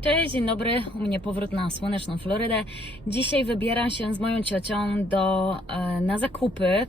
Cześć, dzień dobry. U mnie powrót na słoneczną Florydę. Dzisiaj wybieram się z moją ciocią do, e, na zakupy.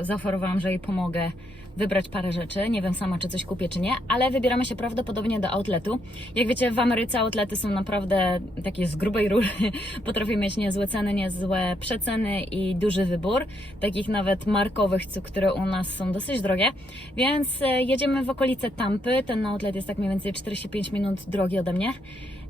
Zaoferowałam, że jej pomogę wybrać parę rzeczy. Nie wiem sama, czy coś kupię, czy nie, ale wybieramy się prawdopodobnie do outletu. Jak wiecie, w Ameryce outlety są naprawdę takie z grubej rury. Potrafią mieć niezłe ceny, niezłe przeceny i duży wybór. Takich nawet markowych, które u nas są dosyć drogie. Więc e, jedziemy w okolice Tampy. Ten outlet jest tak mniej więcej 45 minut drogi ode mnie.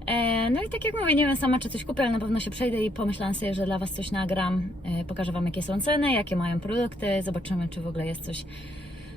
E, No i tak jak mówię, nie wiem sama czy coś kupię, ale na pewno się przejdę i pomyślałam sobie, że dla Was coś nagram. E, Pokażę Wam jakie są ceny, jakie mają produkty, zobaczymy czy w ogóle jest coś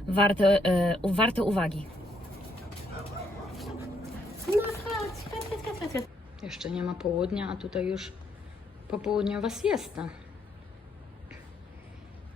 warte, e, warte uwagi. No chodź, chodź, chodź, chodź, chodź. Jeszcze nie ma południa, a tutaj już popołudniowa siesta.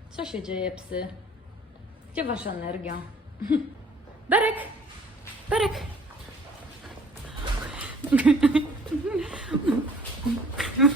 Co się dzieje, psy? Gdzie Wasza energia? Berek! Berek!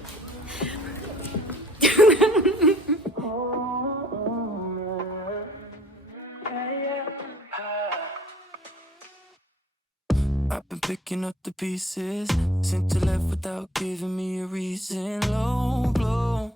the pieces you left without giving me a reason. Low blow,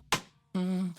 mm.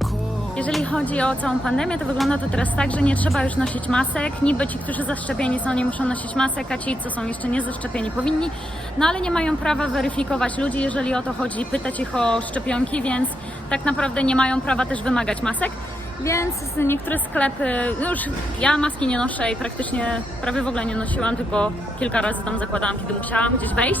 Jeżeli chodzi o całą pandemię, to wygląda to teraz tak, że nie trzeba już nosić masek. Niby ci, którzy zaszczepieni są, nie muszą nosić masek, a ci, co są jeszcze nie zaszczepieni, powinni. No ale nie mają prawa weryfikować ludzi, jeżeli o to chodzi, pytać ich o szczepionki, więc tak naprawdę nie mają prawa też wymagać masek. Więc niektóre sklepy, no już ja maski nie noszę i praktycznie prawie w ogóle nie nosiłam, tylko kilka razy tam zakładałam, kiedy musiałam gdzieś wejść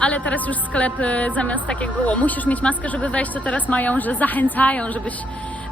ale teraz już sklepy zamiast tak jak było, musisz mieć maskę, żeby wejść, to teraz mają, że zachęcają, żebyś,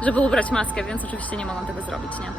żeby ubrać maskę, więc oczywiście nie mogą tego zrobić, nie?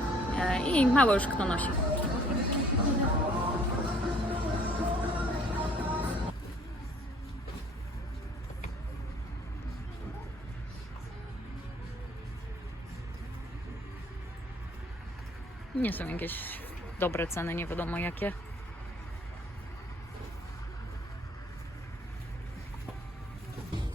E, I mało już kto nosi. Nie są jakieś dobre ceny, nie wiadomo jakie.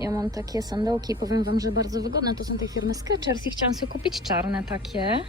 Ja mam takie sandałki, powiem Wam, że bardzo wygodne. To są tej firmy Skechers i chciałam sobie kupić czarne takie.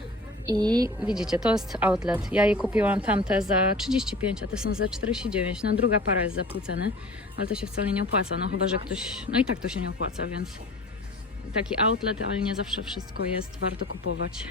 I widzicie, to jest outlet. Ja je kupiłam tamte za 35, a te są za 49. No druga para jest za pół ceny, ale to się wcale nie opłaca. No chyba, że ktoś... No i tak to się nie opłaca, więc taki outlet, ale nie zawsze wszystko jest warto kupować.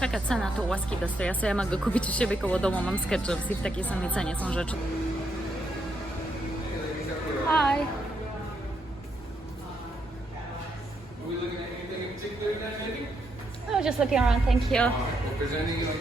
Taka cena tu łaski bez to ja sobie mogę kupić u siebie koło domu, mam Skechers i w takiej samej cenie są rzeczy. Hi! Oh, just looking around, thank you.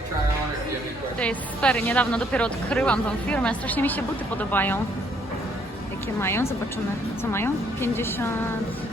To. To jest super, niedawno dopiero odkryłam tą firmę, strasznie mi się buty podobają. Jakie mają? Zobaczymy, co mają. 50,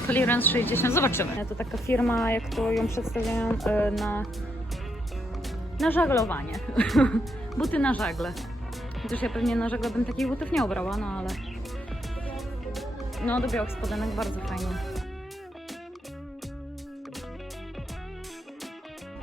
clearance 60, zobaczymy. To taka firma, jak to ją przedstawiają e, na, na żaglowanie. Buty na żagle. Chociaż ja pewnie na żagle bym takich butów nie ubrała, no ale... No, do białych spodenek bardzo fajnie.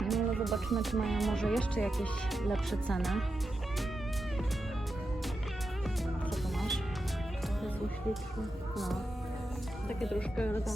No ale zobaczymy, czy mają może jeszcze jakieś lepsze ceny. Co to masz? To jest uświetli. No. Takie troszkę, ale tam...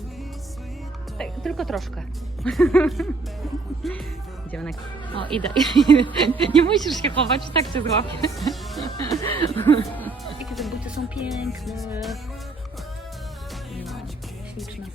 Tak, tylko troszkę. Idziemy na... O, idę. Nie musisz się chować, tak cię złapię. Jakie te buty są piękne. No, śliczne.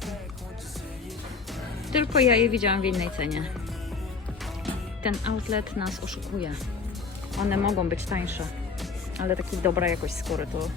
Tylko ja je widziałam w innej cenie ten outlet nas oszukuje. One mogą być tańsze, ale taki dobra jakość skóry to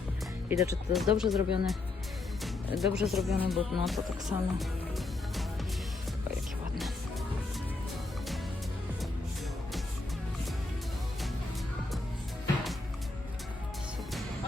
widać, że to jest dobrze zrobiony, dobrze zrobiony but, no to tak samo. O, jakie ładne.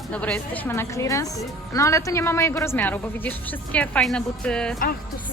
Dobra, jesteśmy na clearance. No ale to nie ma mojego rozmiaru, bo widzisz, wszystkie fajne buty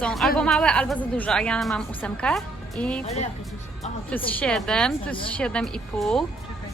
są albo małe, albo za duże, a ja mam ósemkę i Ale jakie to jest? Aha, to jest 7, to jest 7,5,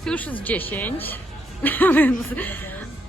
tu już jest 10, więc...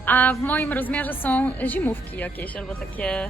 A w moim rozmiarze są zimówki jakieś, albo takie, e,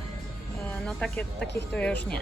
no takie, takich to ja już nie.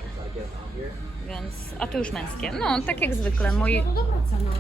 Więc, a tu już męskie. No, tak jak zwykle, moi... No dobra cena.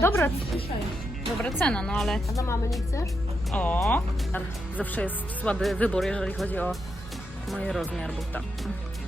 Dobra, Dzisiaj. Dobra cena, no ale... A na mamy nie chcesz? O! Zawsze jest słaby wybór, jeżeli chodzi o mój rozmiar buta.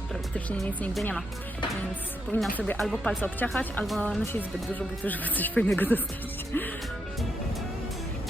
Praktycznie nic nigdy nie ma. Więc powinnam sobie albo palce obciachać, albo nosić zbyt dużo butów, żeby coś fajnego dostać.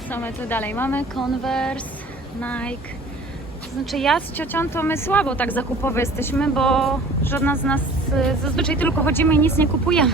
Co my tu dalej mamy? Converse. Nike. To znaczy ja z ciocią to my słabo tak zakupowe jesteśmy, bo żadna z nas y, zazwyczaj tylko chodzimy i nic nie kupujemy.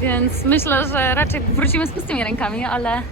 Więc myślę, że raczej wrócimy z pustymi rękami, ale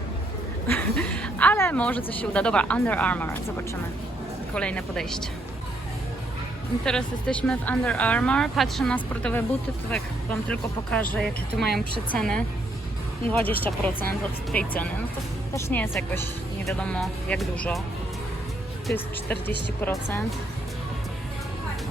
ale może coś się uda. Dobra, Under Armour, zobaczymy. Kolejne podejście. I teraz jesteśmy w Under Armour. Patrzę na sportowe buty, to tak Wam tylko pokażę, jakie tu mają przeceny. 20% od tej ceny. No to też nie jest jakoś nie wiadomo jak dużo. Tu jest 40%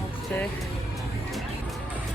od tych.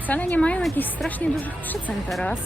Wcale nie mają jakichś strasznie dużych przecen teraz.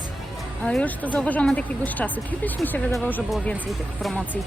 Ale już to zauważyłam od jakiegoś czasu. Kiedyś mi się wydawało, że było więcej tych promocji.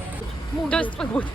To jest twój but.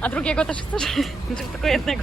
A drugiego też chcesz? Czy tylko jednego?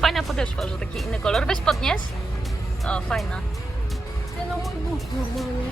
Fajna podeszwa, że taki inny kolor. Weź podnieś. O, fajna. Ty no mój but normalnie.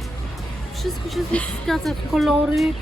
Wszystko się zgadza w kolory.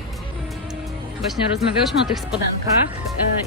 Właśnie rozmawiałyśmy o tych spodenkach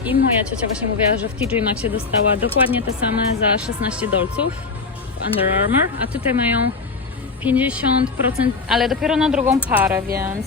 yy, i moja ciocia właśnie mówiła, że w TJ Maxie dostała dokładnie te same za 16 dolców w Under Armour, a tutaj mają 50%, ale dopiero na drugą parę, więc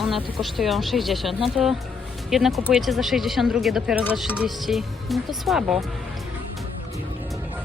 one tu kosztują 60. No to jedne kupujecie za 60, drugie dopiero za 30. No to słabo.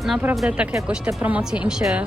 Naprawdę tak jakoś te promocje im się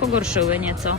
pogorszyły nieco.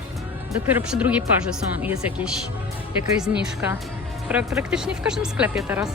Dopiero przy drugiej parze są, jest jakieś, jakaś zniżka. Pra, praktycznie w każdym sklepie teraz.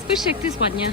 Spójrzcie, jak to jest ładnie.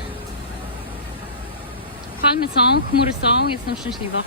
Palmy są, chmury są, jestem szczęśliwa.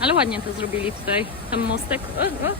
Ale ładnie to zrobili tutaj. Tam mostek. O, o.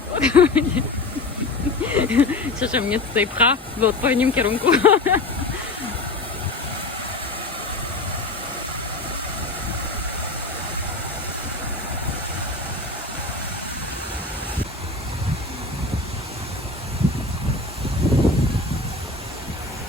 Cieszę mnie tutaj pcha w odpowiednim kierunku.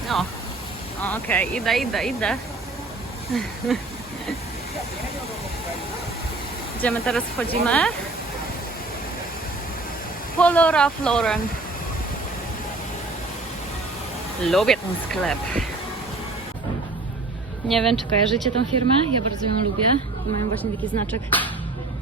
No. Okej, idę, idę, idę. Idziemy teraz, wchodzimy. Polora Floren. Lubię ten sklep. Nie wiem, czy kojarzycie tą firmę. Ja bardzo ją lubię. Mają właśnie taki znaczek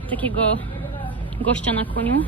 takiego gościa na koniu.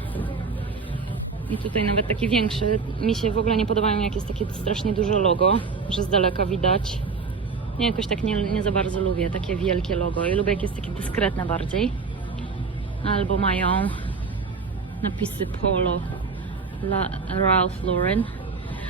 I tutaj nawet taki większy. Mi się w ogóle nie podobają, jak jest takie strasznie duże logo, że z daleka widać. Nie, jakoś tak nie, nie za bardzo lubię takie wielkie logo. I lubię, jak jest takie dyskretne bardziej. Albo mają napisy Polo, La, Ralph Lauren.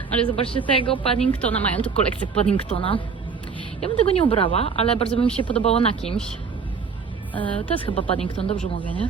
Ale zobaczcie tego Paddingtona. Mają tu kolekcję Paddingtona. Ja bym tego nie ubrała, ale bardzo by mi się podobało na kimś. E, To jest chyba Paddington, dobrze mówię, nie?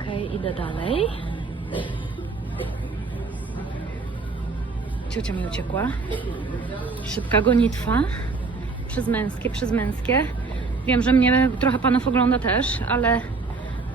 Okej, idę dalej. Ciocia mi uciekła. Szybka gonitwa. Przez męskie, przez męskie. Wiem, że mnie trochę panów ogląda też, ale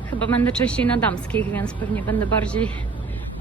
chyba będę częściej na damskich, więc pewnie będę bardziej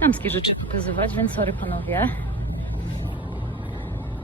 damskie rzeczy pokazywać, więc sorry panowie.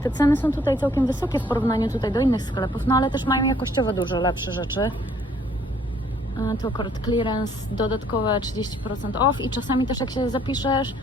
Te ceny są tutaj całkiem wysokie w porównaniu tutaj do innych sklepów, no ale też mają jakościowo dużo lepsze rzeczy. E, Tu akurat clearance, dodatkowe 30% off i czasami też jak się zapiszesz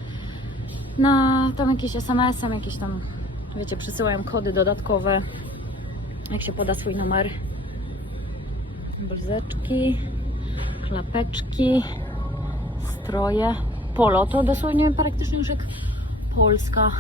na tam jakieś SMS-em, jakieś tam, wiecie, przysyłają kody dodatkowe, jak się poda swój numer. Bluzeczki, klapeczki, stroje, polo, to dosłownie praktycznie już jak Polska.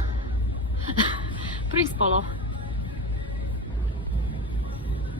Prince Polo.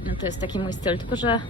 No to jest taki mój styl, tylko że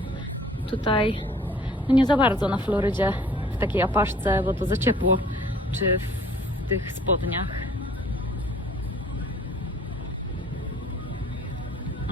tutaj no nie za bardzo na Florydzie w takiej apaszce, bo to za ciepło, czy w tych spodniach.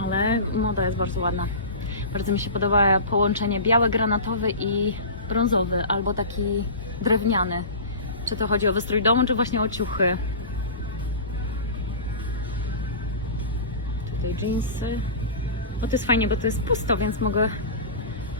Ale moda jest bardzo ładna. Bardzo mi się podoba połączenie biały, granatowy i brązowy, albo taki drewniany. Czy to chodzi o wystrój domu, czy właśnie o ciuchy. Tutaj jeansy. O, to jest fajnie, bo to jest pusto, więc mogę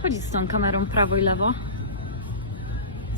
chodzić z tą kamerą prawo i lewo.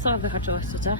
Co wyhaczyłaś, ciocia?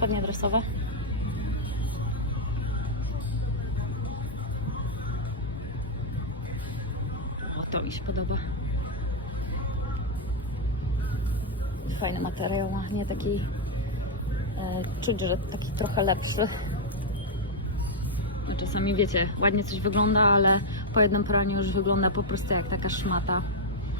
Spodnie dresowe. O, to mi się podoba. Fajny materiał ma, nie taki e, czuć, że taki trochę lepszy. No Czasami wiecie, ładnie coś wygląda, ale po jednym praniu już wygląda po prostu jak taka szmata.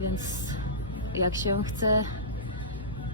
Więc jak się chce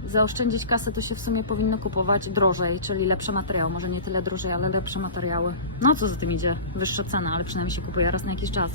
zaoszczędzić kasę, to się w sumie powinno kupować drożej, czyli lepsze materiały. Może nie tyle drożej, ale lepsze materiały. No co za tym idzie? Wyższa cena, ale przynajmniej się kupuje raz na jakiś czas,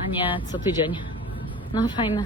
a nie co tydzień. No fajne.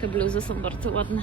Te bluzy są bardzo ładne.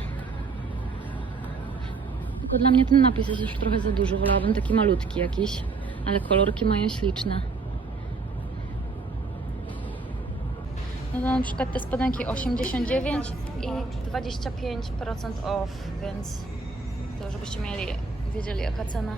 Tylko dla mnie ten napis jest już trochę za duży. Wolałabym taki malutki jakiś, ale kolorki mają śliczne. No to na przykład te spodenki 89 i 25% off, więc to żebyście mieli, wiedzieli jaka cena.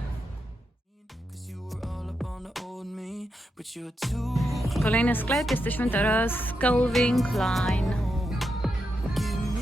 Kolejny sklep, jesteśmy teraz Calvin Klein.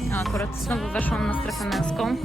No, akurat znowu weszłam na strefę męską.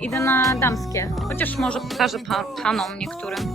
Idę na damskie, chociaż może pokażę pa panom niektórym.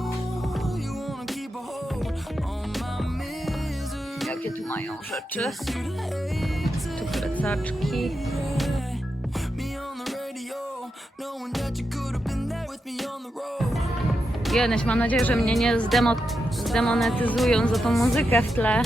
Me on the road. Jeneś, mam nadzieję, że mnie nie zdemo zdemonetyzują za tą muzykę w tle.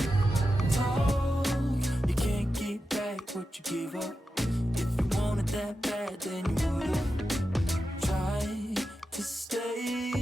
To stay,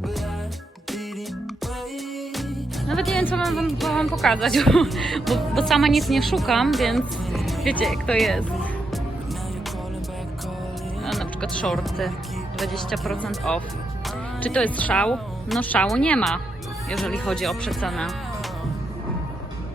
but I didn't wait. Nawet nie wiem, co mam wam, pokazać, bo, bo sama nic nie szukam, więc wiecie, jak to jest. A na przykład shorty, 20% off. Czy to jest szał? No szału nie ma, jeżeli chodzi o przecenę.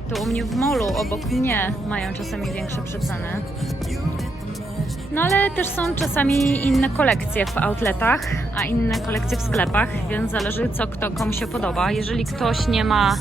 To u mnie w molu obok mnie mają czasami większe przeceny. No ale też są czasami inne kolekcje w outletach, a inne kolekcje w sklepach, więc zależy co kto komu się podoba. Jeżeli ktoś nie ma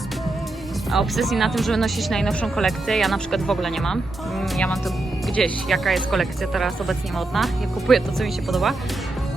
obsesji na tym, żeby nosić najnowszą kolekcję, ja na przykład w ogóle nie mam. Mm, Ja mam to gdzieś, jaka jest kolekcja teraz obecnie modna. Ja kupuję to, co mi się podoba.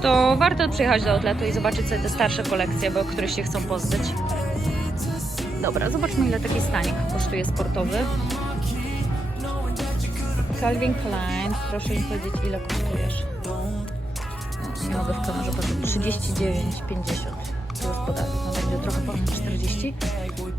To warto przyjechać do outletu i zobaczyć sobie te starsze kolekcje, bo których się chcą pozbyć. Dobra, zobaczmy ile taki stanik kosztuje sportowy. Calvin Klein, proszę mi powiedzieć ile kosztujesz. Nie mogę w kamerze patrzeć. 39,50 plus podatek. No będzie trochę ponad 40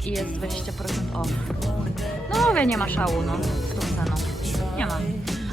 i jest 20% off. No mówię, nie ma szału no, z tą ceną. Nie ma.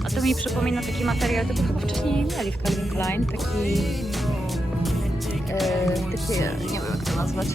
A to mi przypomina taki materiał, to chyba wcześniej mieli w Calvin Klein, taki... E, takie, nie wiem jak to nazwać.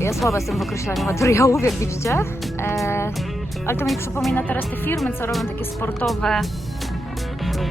Ja słaba jestem w określaniu materiałów, jak widzicie. E, ale to mi przypomina teraz te firmy, co robią takie sportowe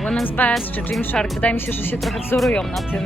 Women's Best czy Gymshark. Wydaje mi się, że się trochę wzorują na tym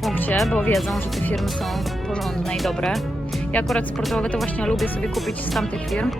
punkcie, bo wiedzą, że te firmy są porządne i dobre. Ja akurat sportowe to właśnie lubię sobie kupić z tamtych firm.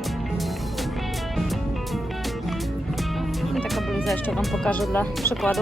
I taka bluza jeszcze Wam pokażę dla przykładu.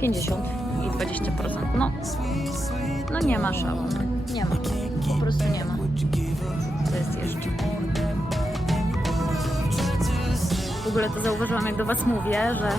50 i 20%. No, no nie ma szału. no. Nie ma. Po prostu nie ma. W ogóle to zauważyłam, jak do Was mówię, że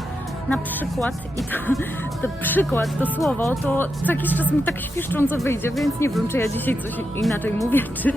na przykład, i to, to przykład, to słowo, to co jakiś czas mi tak świszcząco wyjdzie, więc nie wiem, czy ja dzisiaj coś inaczej mówię, czy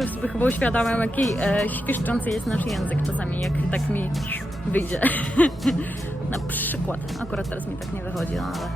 już sobie chyba uświadamiam, jaki e, świszczący jest nasz język czasami, jak tak mi wyjdzie. na przykład. Akurat teraz mi tak nie wychodzi, no ale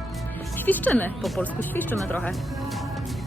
świszczymy po polsku, świszczymy trochę.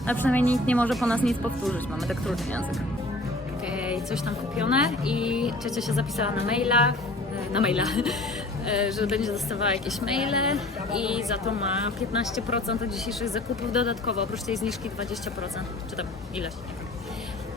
A przynajmniej nikt nie może po nas nic powtórzyć, mamy tak trudny język. Coś tam kupione i ciocia się zapisała na maila, e, na maila, e, że będzie dostawała jakieś maile i za to ma 15% od dzisiejszych zakupów dodatkowo, oprócz tej zniżki 20%, czy tam ileś.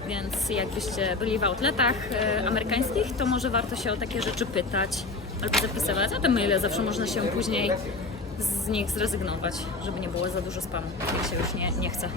Więc jakbyście byli w outletach e, amerykańskich, to może warto się o takie rzeczy pytać albo zapisywać, a te maile zawsze można się później z nich zrezygnować, żeby nie było za dużo spamu, jak się już nie, nie chce.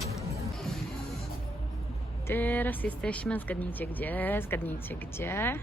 Teraz jesteśmy, zgadnijcie gdzie, zgadnijcie gdzie.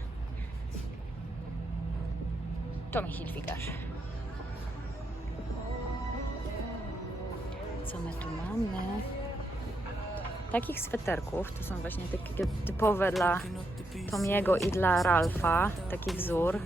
Tommy Hilfiger. Co my tu mamy? Takich sweterków, to są właśnie takie typowe dla Tomiego i dla Ralfa, taki wzór.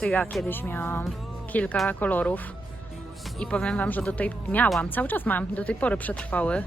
To ja kiedyś miałam kilka kolorów i powiem Wam, że do tej miałam, cały czas mam, do tej pory przetrwały.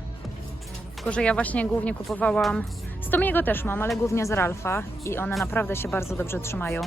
Tylko, że ja właśnie głównie kupowałam. Z Tomiego też mam, ale głównie z Ralfa i one naprawdę się bardzo dobrze trzymają.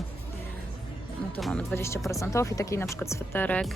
No tu mamy 20% off i taki na przykład sweterek.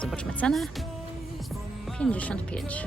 Zobaczmy cenę. 55.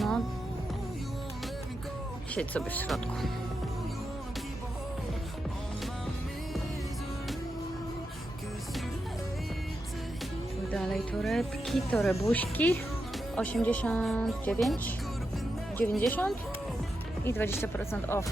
No. Siedź sobie w środku. Tu dalej torebki, torebuśki. 89, 90 i 20% off.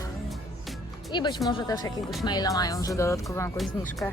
I być może też jakiegoś maila mają, że dodatkową jakąś zniżkę.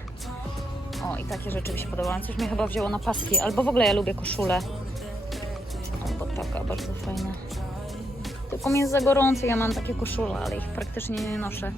O, i takie rzeczy mi się podobają. Coś mnie chyba wzięło na paski. Albo w ogóle ja lubię koszule. Albo taka, bardzo fajna. Tylko mi jest za gorąco, ja mam takie koszule, ale ich praktycznie nie noszę.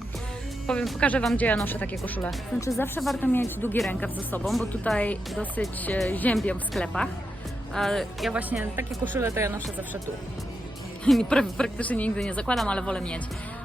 Powiem, pokażę Wam, gdzie ja noszę takie koszule. Znaczy, zawsze warto mieć długi rękaw ze sobą, bo tutaj dosyć e, ziębią w sklepach. A ja właśnie takie koszule to ja noszę zawsze tu. Praktycznie nigdy nie zakładam, ale wolę mieć.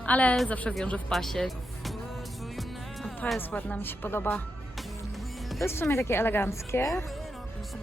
Ale zawsze wiążę w pasie. Ta jest ładna, mi się podoba. To jest w sumie takie eleganckie.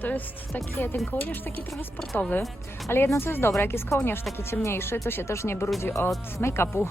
To jest takie, ten kołnierz taki trochę sportowy. Ale jedno co jest dobre, jak jest kołnierz taki ciemniejszy, to się też nie brudzi od make-upu.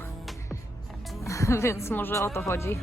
Więc może o to chodzi.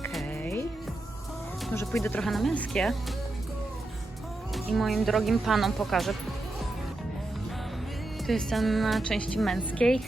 Okej. Może pójdę trochę na męskie. I moim drogim panom pokażę. Tu jestem na części męskiej.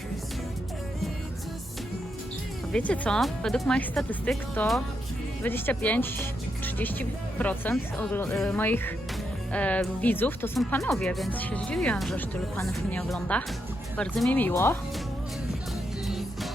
Wiecie co? Według moich statystyk to 25-30% oglo- e, moich e, widzów to są panowie, więc się zdziwiłam, że aż tylu panów mnie ogląda. Bardzo mi miło.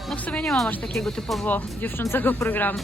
No w sumie nie mam aż takiego typowo dziewczęcego program, e,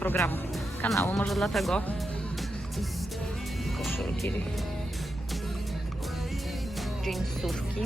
programu, kanału, może dlatego. Koszulki. Jeansówki.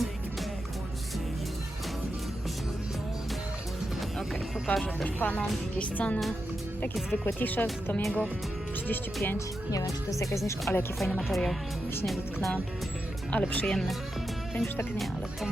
Okej, pokażę też panom jakieś ceny. Taki zwykły t-shirt Tomiego 35. Nie wiem, czy to jest jakaś zniżka, ale jaki fajny materiał. Jeszcze nie dotknęłam. Ale przyjemny. Ten już tak nie, ale ten.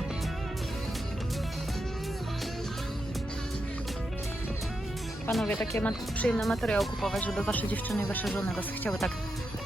Panowie, takie ma- przyjemne materiały kupować, żeby wasze dziewczyny i wasze żony was chciały tak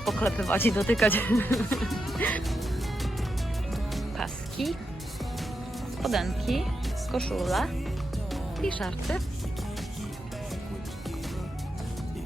poklepywać i dotykać. Paski, spodenki, koszule, t-shirty.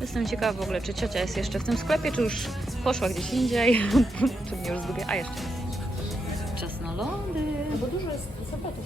Jestem ciekawa w ogóle, czy ciocia jest jeszcze w tym sklepie, czy już poszła gdzieś indziej. czy mnie już zgubię. A jeszcze. Czas na lody. Bo dużo jest zobaczyć.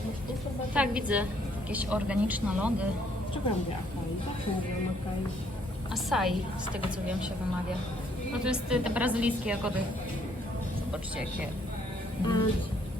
Tak, widzę. Jakieś organiczne lody. Czego ja mówię Akai? Zawsze mówię Akai. Asai, z tego co wiem, się wymawia. No to jest y, te brazylijskie jagody. Zobaczcie jakie.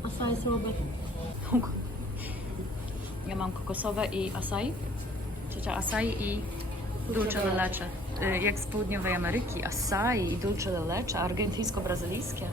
A Asai są obecne. Ja mam kokosowe i asai. Ciocia asai i dulce de leche. Y, Jak z południowej Ameryki. Asai i dulce de leche, argentyńsko-brazylijskie.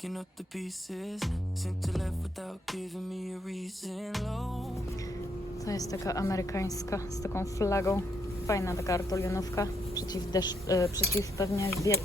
Picking up the pieces, left without giving me a reason. To jest taka amerykańska, z taką flagą. Fajna taka artolionówka. Przeciw, deszcz, e, przeciw pewnie wie,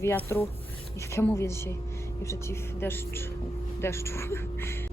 wiatru. Jak ja mówię dzisiaj. I przeciw deszczu. deszczu.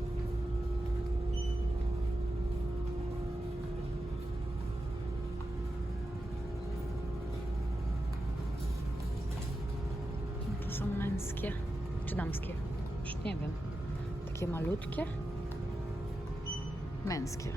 Męskie.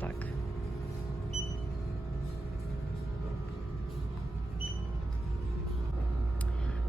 Tak.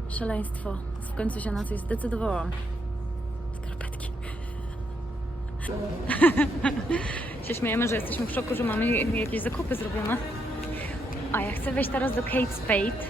Szaleństwo. W końcu się na coś zdecydowałam. Skarpetki. się śmiejemy, że jesteśmy w szoku, że mamy jakieś zakupy zrobione. A ja chcę wejść teraz do Kate Spade.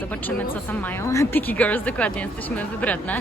Zobaczymy, co tam mają. Picky Girls, dokładnie, jesteśmy wybredne.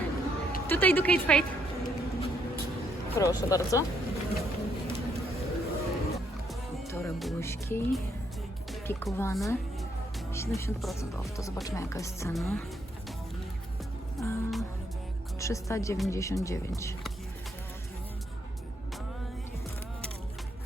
Tutaj do Kate Spade. Proszę bardzo. Torebuśki pikowane 70% off, to zobaczmy jaka jest cena. A, 399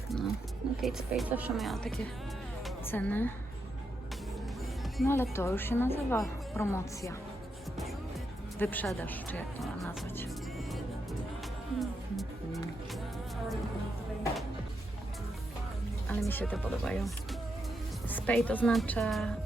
no, no Kate Spade zawsze miała takie ceny. No ale to już się nazywa promocja. Wyprzedaż, czy jak to mam nazwać. Mhm. Ale mi się te podobają. Spade oznacza e,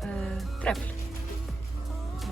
trefl.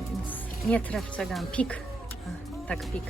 Więc nie cegan, pik. A, tak, pik.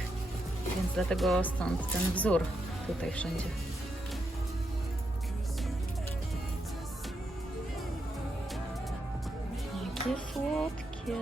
Więc dlatego stąd ten wzór tutaj wszędzie. Jakie słodkie.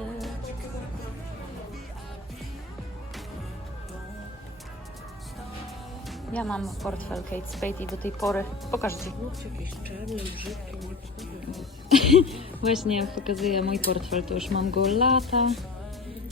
Ja mam portfel Kate Spade i do tej pory... Pokażę Ci. Właśnie pokazuję mój portfel, to już mam go lata.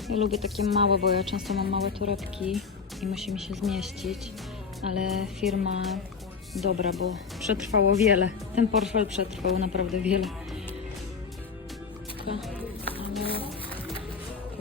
Ja lubię takie małe, bo ja często mam małe torebki i musi mi się zmieścić, ale firma dobra, bo przetrwało wiele. Ten portfel przetrwał naprawdę wiele.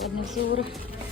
Ładny wzór.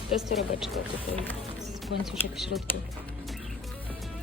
To jest torebeczka tutaj z łańcuszek w środku.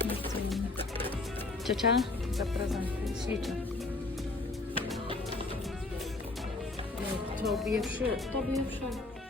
Bardzo ładna. Ciocia, za prezent, śliczę. Tobie przy, tobie przy.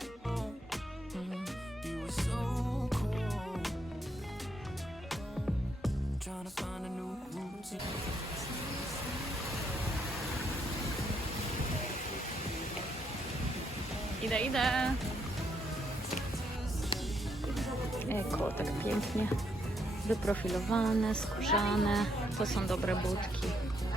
Wyprofilowane, skórzane. To są dobre budki.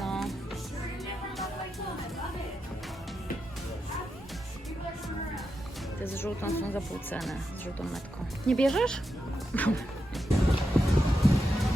No. Te z żółtą są za pół ceny, z żółtą metką. Nie bierzesz?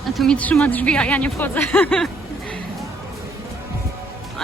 A tu mi trzyma drzwi, a ja nie wchodzę.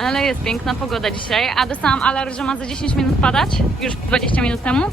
Ale jest piękna pogoda dzisiaj, a dostałam alert, że ma za 10 minut padać, już 20 minut temu.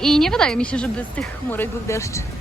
I nie wydaje mi się, żeby z tych chmurek był deszcz.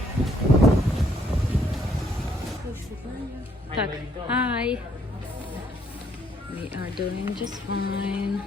Doing just fine.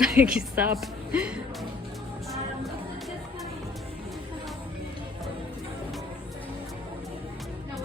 Jaki.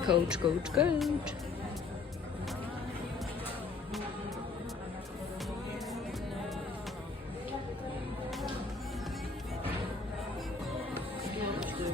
Coach, coach, coach.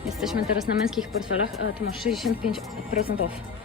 Jesteśmy teraz na męskich portfelach, a tu masz 65% off.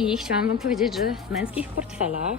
I chciałam Wam powiedzieć, że w męskich portfelach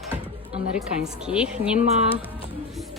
amerykańskich nie ma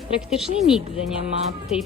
praktycznie nigdy nie ma tej y,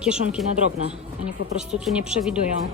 kieszonki na drobne. Oni po prostu tu nie przewidują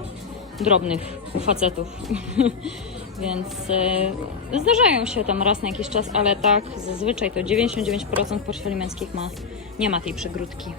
drobnych facetów. Więc y, zdarzają się tam raz na jakiś czas, ale tak, zazwyczaj to 99% portfeli męskich ma, nie ma tej przegródki.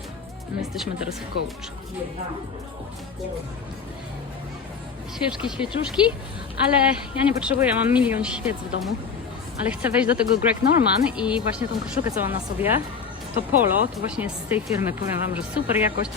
My jesteśmy teraz w coach świeczki, świeczuszki, ale ja nie potrzebuję, mam milion świec w domu. Ale chcę wejść do tego Greg Norman i właśnie tą koszulkę, co mam na sobie, to polo, to właśnie jest z tej firmy, powiem Wam, że super jakość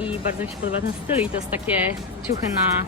i bardzo mi się podoba ten styl i to jest takie ciuchy na...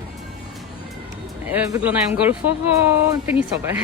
e, wyglądają golfowo-tenisowe.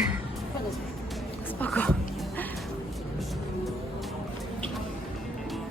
Spoko.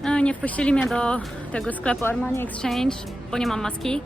No, nie wpuścili mnie do tego sklepu Armani Exchange, bo nie mam maski.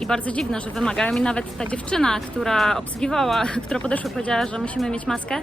I bardzo dziwne, że wymagają. I nawet ta dziewczyna, która obsługiwała, która podeszła, powiedziała, że musimy mieć maskę,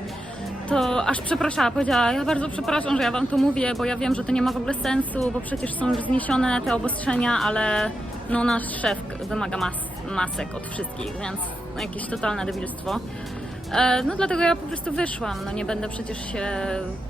to aż przepraszała. Powiedziała, ja bardzo przepraszam, że ja wam to mówię, bo ja wiem, że to nie ma w ogóle sensu, bo przecież są zniesione te obostrzenia, ale no nasz szef wymaga mas masek od wszystkich, więc no, jakieś totalne debilstwo. E, No dlatego ja po prostu wyszłam, no nie będę przecież się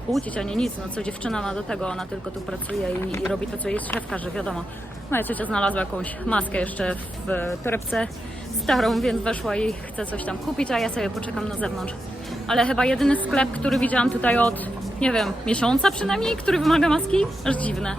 kłócić ani nic, no co dziewczyna ma do tego, ona tylko tu pracuje i, i robi to, co jej szef każe, wiadomo. Moja ciocia znalazła jakąś maskę jeszcze w torebce starą, więc weszła i chce coś tam kupić, a ja sobie poczekam na zewnątrz. Ale chyba jedyny sklep, który widziałam tutaj od, nie wiem, miesiąca przynajmniej, który wymaga maski, aż dziwne.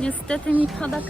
Niestety mi pada e,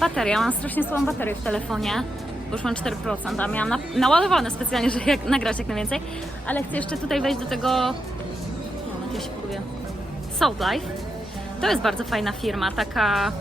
bateria. Mam strasznie słabą baterię w telefonie. Bo już mam 4%, a miałam na, naładowane specjalnie, żeby jak, nagrać jak najwięcej. Ale chcę jeszcze tutaj wejść do tego. Moment, ja się powiem. Salt Life. To jest bardzo fajna firma, taka.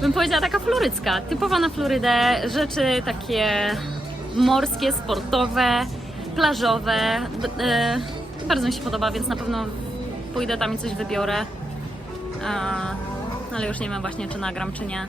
Bym powiedziała taka florycka, typowa na Florydę. Rzeczy takie morskie, sportowe, plażowe. E, bardzo mi się podoba, więc na pewno pójdę tam i coś wybiorę. A, ale już nie wiem właśnie, czy nagram, czy nie.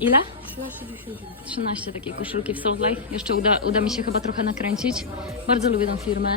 Ile? 13,99. 13 takie koszulki w Soul Life. Jeszcze uda, uda mi się chyba trochę nakręcić. Bardzo lubię tą firmę.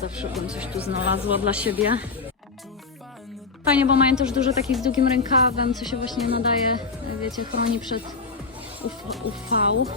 Zawsze bym coś tu znalazła dla siebie. Fajnie, bo mają też dużo takich z długim rękawem, co się właśnie nadaje, wiecie, chroni przed UV. UV.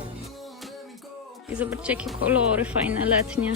I zobaczcie, jakie kolory fajne, letnie.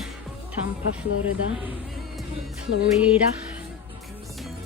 Tampa, Floryda. Florida.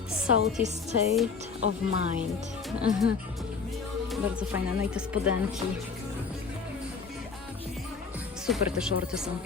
Salty State of Mind. Mhm. Bardzo fajne. No i te spodenki. Super te shorty są.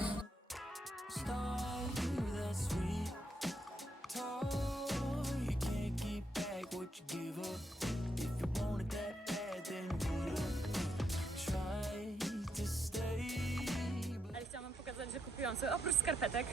Ale chciałam pokazać, że kupiłam sobie oprócz skarpetek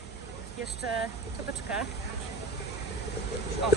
jeszcze koteczkę. O!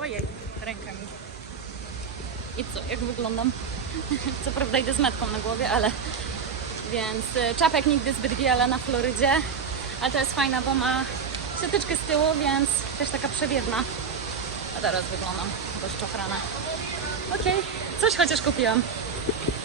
Ojej, rękę mi. I co, jak wyglądam? Co prawda idę z metką na głowie, ale... Więc y, czapek nigdy zbyt wiele na Florydzie, ale to jest fajna, bo ma siateczkę z tyłu, więc też taka przewiewna. A teraz wyglądam dość czochrana. Okej, coś chociaż kupiłam.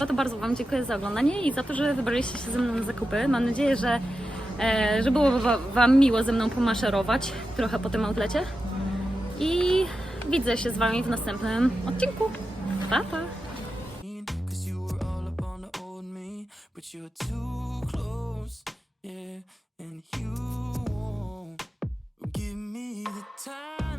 No to bardzo Wam dziękuję za oglądanie i za to, że wybraliście się ze mną na zakupy. Mam nadzieję, że, e, że było wa- Wam miło ze mną pomaszerować trochę po tym outlecie. I widzę się z Wami w następnym odcinku. Pa, pa!